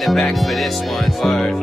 bringing it back for this one. Word.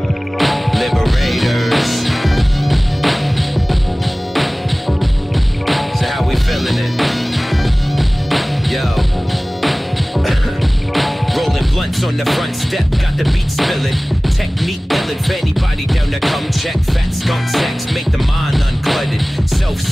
Liberators. So how we feeling it? Yo. Rolling blunts on the front step, got the beat spilling. Technique illin' for anybody down to come check. Fat skunk sex, make the mind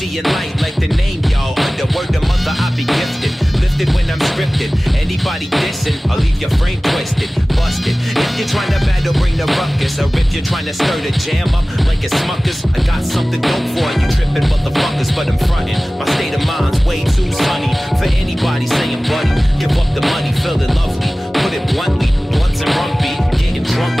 seeing light like the name y'all under. Word to mother, I be gifted. Lifted when I'm scripted. Anybody dissing, I'll leave your frame twisted, busted. If you're trying to battle, bring the ruckus. Or if you're trying to stir the jam up like a Smucker's, I got something dope for you tripping motherfuckers, but I'm frontin'. My state of mind's way too sunny for anybody saying, buddy, give up the money, feeling lovely. Put it bluntly, blunts and rumpy. Getting drunk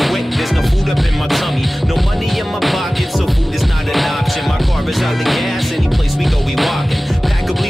quick, there's no food up in my tummy. No money in my pocket, so food is not an option. My car is out of gas, any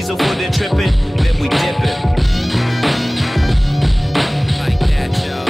Pack for the tripping, then we dipping. Like that, yo.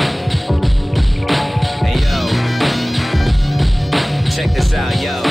Hey, yo. Check this out, yo.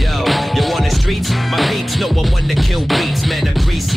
Yo, yo, on the streets, my peeps know I want to kill beats.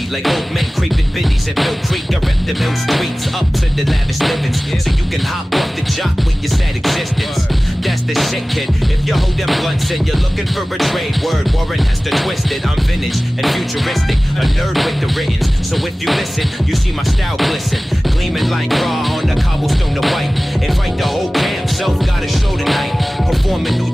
Like old men creeping biddies at Mill Creek. I rep the mill streets, up to the lavish livings. So you can hop off the jock with your sad existence. That's the shit, kid. If you hold them blunts and you're looking for a trade, word Warren has to twist it. I'm vintage and futuristic, a nerd with the writtens. So if you listen, you see my style glisten, gleaming like raw on the cobblestone to white. Invite the whole camp, self got a show tonight. Performing new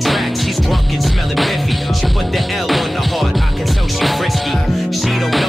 tracks, she's drunk and smelling biffy. She put the L on the heart, I can tell she frisky. She don't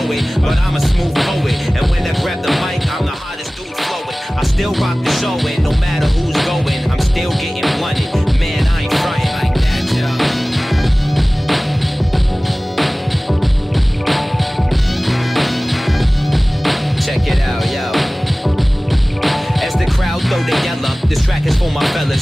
but I'm a smooth poet. And when I grab the mic, I'm the hottest dude flowing. I still rock the show, and no matter who's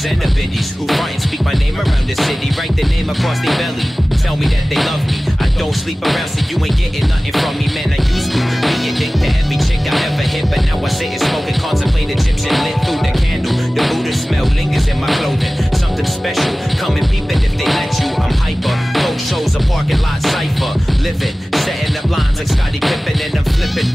and the biddies who fight and speak my name around the city. Write the name across their belly. Tell me that they love me. I don't sleep around, so you ain't getting nothing from me, man. I used to be a dick to every chick I ever hit, but now I sit and smoke and contemplate Egyptian lit through the candle. The Buddha smell lingers in my clothing. Something special. Come and peep it if they let you. I'm hyper. Go shows a parking lot cipher. Living, setting up lines like Scottie Pippen, and I'm flipping.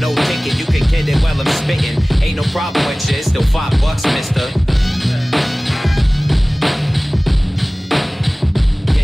No ticket, you can get it while I'm spitting. Ain't no problem with you, it's still five bucks, mister.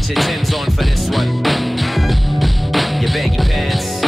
Get your Tim's on for this one. Your baggy pants,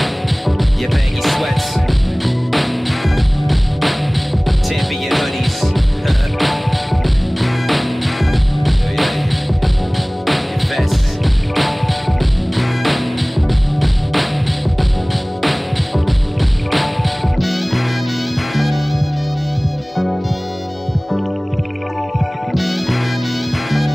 your baggy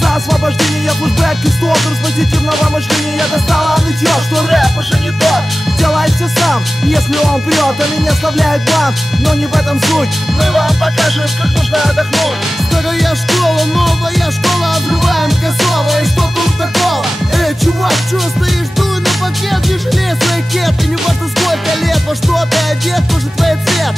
за освобождение Флэшбэк и стопер с позитивного мышления. Достало нытье, что рэп уже не тот. Делай все сам, если он прет А меня оставляет банк, но не в этом суть Мы вам покажем, как нужно отдохнуть. Старая школа, новая школа Взрываем косово, и что тут такого? Эй, чувак, чё стоишь, дуй на пакет Не жалей своих кет, и не важно сколько лет Во что ты одет, тоже твой цвет.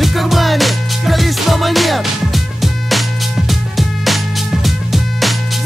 И в кармане количество монет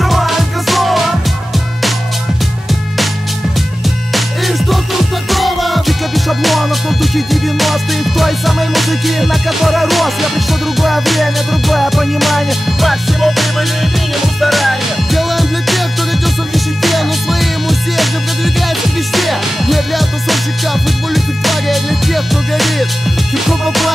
Взрываем И что тут такого? Чика без шаблонов, но в духе 90-х Той самой музыки, на которой рос. Я пришло другое время, другое понимание. Максимум прибыли, минимум старания. Делаем для тех, кто родился в нищете Но своим усердием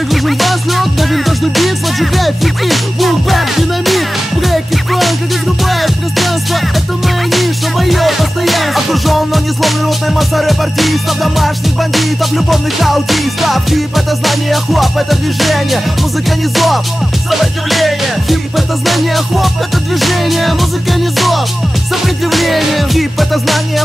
Двигай глушим бас, лед, на винтажный бит Поджигай фики, бум-бэп, динамит Брейки, фанк, как изгубает пространство Это моя ниша, мое постоянство. Окружен, но не сломлен ротной масса репортистов Домашних бандитов, любовных аутистов. Хип это знание, хлоп это движение. Музыка не зов, сопротивление. Хип это знание, хлоп это движение. Музыка не зов, сопротивление. Хип это знание,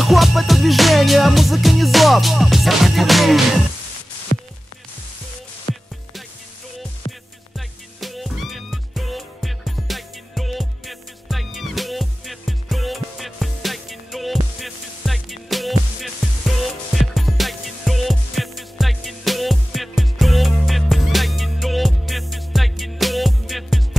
хлоп это движение. Музыка не зов, сопротивление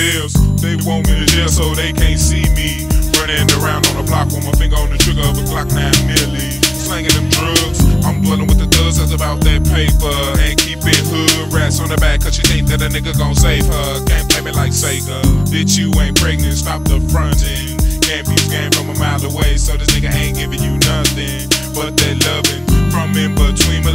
They want me to jail so they can't see me. Running around on the block with my finger on the trigger of a Glock 9 milli. Slanging them drugs. I'm blunting with the thugs, that's about that paper. And keep it hood rats on the back, cause you think that a nigga gon' save her. Can't play me like Sega. Bitch, you ain't pregnant, stop the fronting. Can't be game from a mile away, so this nigga ain't giving you nothing but that loving from in between my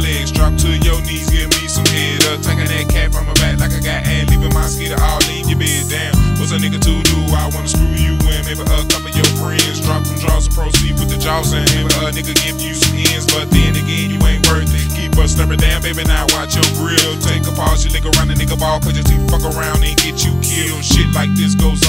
legs. Drop to your knees, give me some head up. Taking that cat from my back like I got and leaving my skeeter. all in your bed Damn, What's a nigga to do? I wanna screw you and Maybe a couple your friends. Drop some draws and proceed with the jaws and maybe a nigga give you some ends. But then again, you ain't worth it. Keep us slurping down, baby. Now watch your grill. Take a pause, you lick around the nigga ball, cause your teeth fuck around and get you killed. Shit like this goes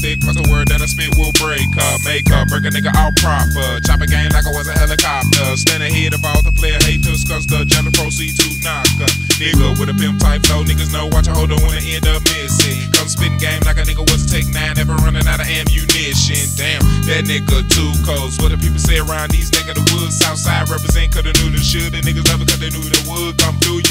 big, cross the word spit will break up, make up, break a nigga out proper. Chop a game like I was a helicopter. Stand ahead of all the player haters, cause the general proceed to knock up. Nigga with a pimp type flow, niggas know watch a hold on when I end up missing. Come spitting game like a nigga was a take nine, never running out of ammunition. Damn, that nigga too close. What the people say around these niggas, the woods, Southside represent, cause they knew the should. The niggas love it cause they knew the wood come through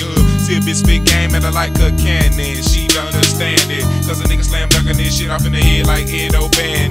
your. See a bitch spit game and I like a cannon. She don't understand it, cause a nigga slam dunking this shit off in the head like it open.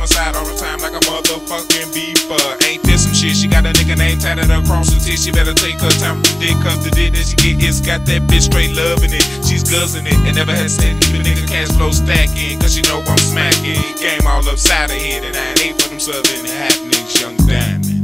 on the side all the time like a motherfucking beeper. Ain't this some shit? She got a nigga name tatted across her tit. She better take her time with dick, cause the dick that she get is got that bitch straight loving it. She's guzzling it and never had said even nigga cash flow stacking, cause she know I'm smacking. Game all upside of head and I ain't for them southern happenings, young diamond.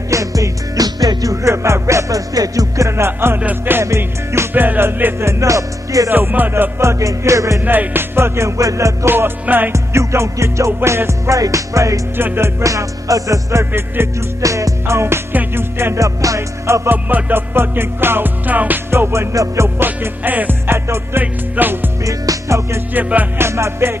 Like MB. You said you heard my rap, but said you couldn't understand me. You better listen up, get your motherfucking hearing aid. Fucking with the core, man, you gon' get your ass right, right to the ground of the surface that you stand on. Can you stand the pain of a motherfucking crown town going up your fucking ass at those think so, bitch? Talking shit behind my back,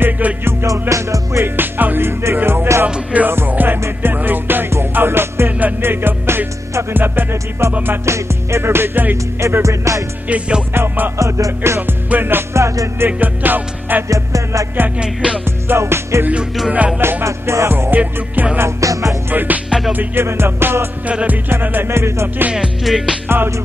nigga, you gon' learn to quit. All these niggas out here claiming that they stink. All up a nigga face, talking about to be bumping my tape every day, every night. In your out my other ear, when a flashing nigga talk, I just play like I can't hear. So if you do not like my style, if you cannot stand my shit, I don't be giving a fuck, cause I be tryna like maybe some can trick. All you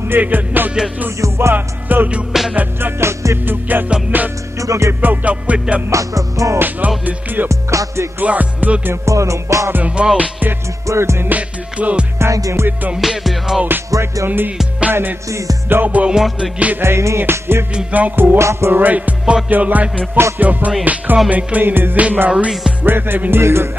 niggas know just who you are, so you better not touch us if you got some nuts. You gon' get broke up with that microphone. Load this skip, cocked it glocks, looking for them bottom hoes, catching splurging at this club, hanging with them heavy hoes, break your knees, find that teeth, dope boy wants to get a in, if you don't cooperate, fuck your life and fuck your friends, come and clean is in my reach, rest every niggas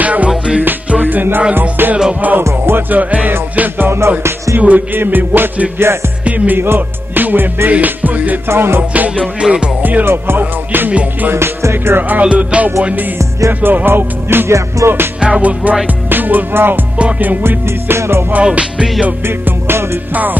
out with cheap, trusting all these set up hoes, what your ass just don't know, she will give me what you got, hit me up, you in bed, put that tone up to your head, get up ho, give me keys, take her all the dope boy needs, guess what ho, you got plucked, I was right, you was wrong, fucking with these set up hoes, be a victim of the town.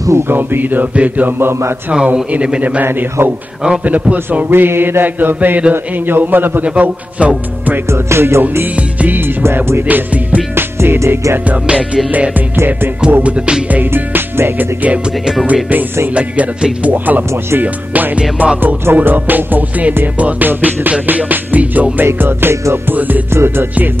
Who gon' be the victim of my tone? Any minute, minded hoe. I'm finna put some red activator in your motherfucking vote. So break her to your knees, G's ride with SCP. They got the Mac 11 cap and core with the 380. Mac at the gap with the infrared beam. Seem like you got a taste for a hollow point shell. Wayne and Marco told her, fofo sending buster bitches to hell. Meet your maker, take a bullet to the chest,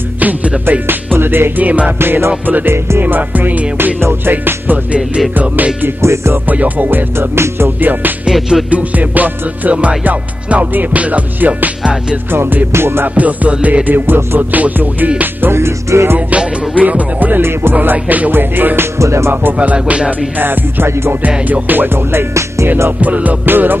two to the face. Full of that here, my friend. I'm full of that here, my friend. With no chase. Plus that liquor, make it quicker for your whole ass to meet your death. Introducing Buster to my y'all. Snout then pull it out the shelf. I just come to pull my pistol, let it whistle towards your head. Don't be scared, just infrared. Put the bullet lid, we're gon' like hang your head dead. Pull at my profile like when I be. If you try, you gon' die, your hoe gon' lay. End up pulling up blood, I'm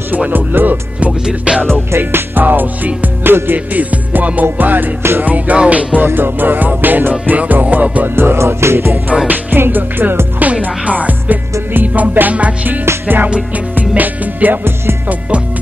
showing no love. Smoking shit style okay. Oh shit, look at this. One more body to be gone. Buster must have been a victim of a little titty tone. King of club, queen of hearts. Best believe I'm by my cheese. Down with MC Mac and Devil shit. So bust,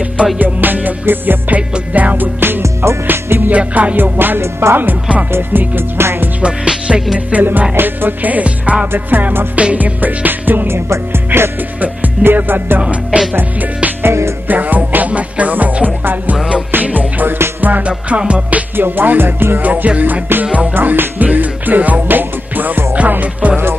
you for your money or grip your papers down with getting over. Leave me your car, your wallet, ballin' punk ass niggas range rough. Shaking and selling my ass for cash. All the time I'm staying fresh. Doing work, hair fix up. Nails are done as I flex. Ass bouncing at my skirt, my 25 leave your tennis hurt. Round up, come up if you wanna, then you just might be a gone. Miss pleasure, make peace. Calling for the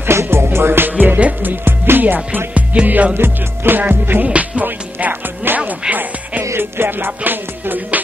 table. Yeah, that's me, VIP. Give me your lips, put on your pants, smoke out. Now I'm high, and you got my pants.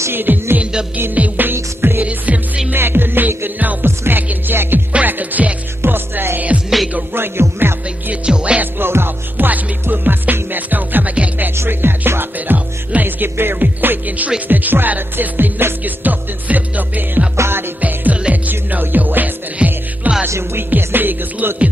Shit and end up getting their wings split. It's MC Mac, the nigga known for smacking jacket, cracker jacks, buster ass nigga. Run your mouth and get your ass blown off. Watch me put my ski mask on, time I gang that trick, now drop it off. Lanes get very quick and tricks that try to test they nuts get stuffed and zipped up in a body bag to let you know your ass been had. Flogging weak ass niggas looking,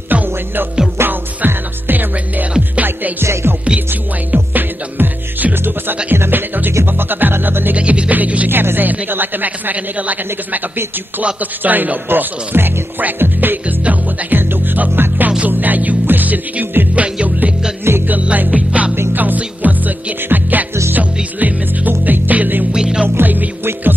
another nigga. If he's bigger, you should cap his ass. Nigga like the Mac, smack a nigga like a nigga smack a bitch, you cluckers. Ain't no buster. Smacking cracker, niggas done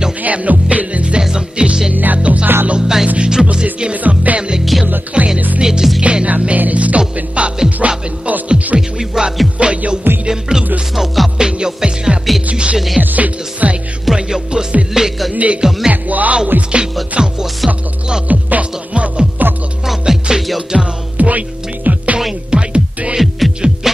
don't have no feelings as I'm dishing out those hollow things. Triple six, give me some family killer clan and snitches. Can I manage? Scoping, popping, dropping, foster trick. We rob you for your weed and blew the smoke off in your face. Now, bitch, you shouldn't have shit to say. Run your pussy lick a nigga. Mac will always keep a tongue for something.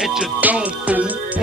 at your dome, fool.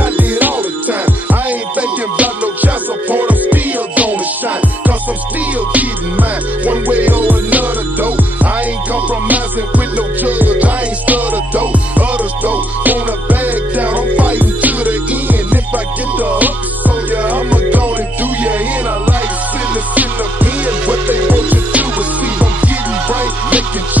I making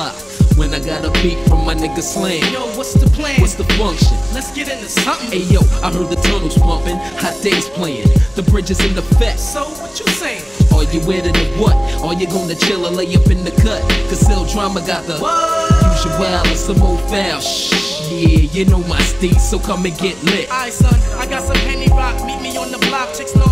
nine on the clock. When I got a beat from my nigga Slam. Yo, what's the plan? What's the function? Let's get into something. Hey yo, I heard the tunnels pumping, hot days playing, the bridges in the fest. So what you saying? Are you with it or what? Are you gonna chill or lay up in the cut? Cause Still Drama got the usual and some old foul. Shh, yeah, you know my steez, so come and get lit. Alright, son, I got some penny rock. Meet me on the block, chicks non stop. I got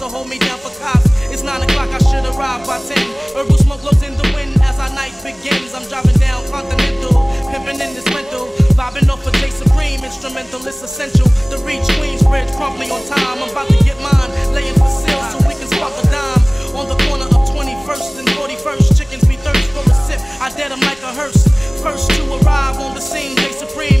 the toast, baby, so hold me down for cops. It's 9 o'clock, I should arrive by 10. Herbal smoke blows in the wind as our night begins. I'm driving down Continental, pimping in this rental. Vibing off a J Supreme, instrumental, it's essential. To reach Queensbridge promptly on time. I'm about to get mine, laying for sale so we can spark a dime. On the corner of 21st and 41st, chickens be thirst for a sip. I dead 'em like a hearse. First to arrive on the scene, J Supreme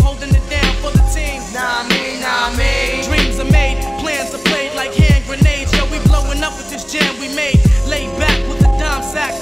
holding it down for the team. Nah, me, nah, me. Dreams are made, with this jam we made. Laid back with the dime sack,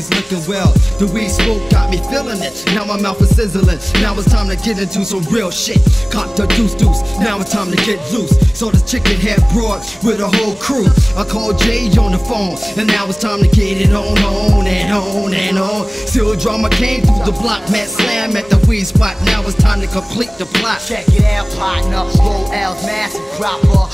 is looking well. The weed smoke got me feeling it. Now my mouth is sizzling. Now it's time to get into some real shit. Caught the deuce deuce. Now it's time to get loose. So this chicken head broad with a whole crew. I called Jay on the phone, and now it's time to get it on, on and on and on. Still drama came through the block, met slam at the weed spot. Now it's time to complete the plot. Check it out, partner. Roll L's, massive cropper.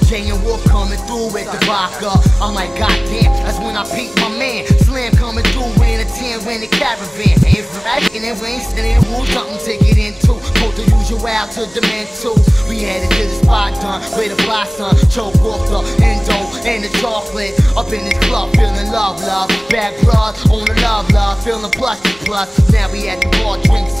Jay and Wolf coming through with the vodka. I'm like, goddamn, that's when I peep my man. Slam coming through in a 10 rented caravan. Ain't right, and ain't sitting in the room, something to get into. Go the usual out to demand two. We headed to the spot done, where the fly choke off the endo and the chocolate. Up in this club, feeling love, love. Bad blood on the love, love. Feeling plus plus. Now we at the bar, drinks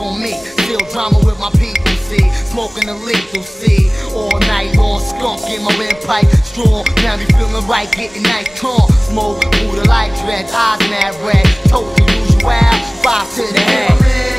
on me. Still drama with my people, see. Smoking the lethal seed. All night long, skunk in my windpipe. Strong, now we feeling right, getting nice calm. Smoke, Buddha like dread, eyes mad red. Tote the wild, five to the head.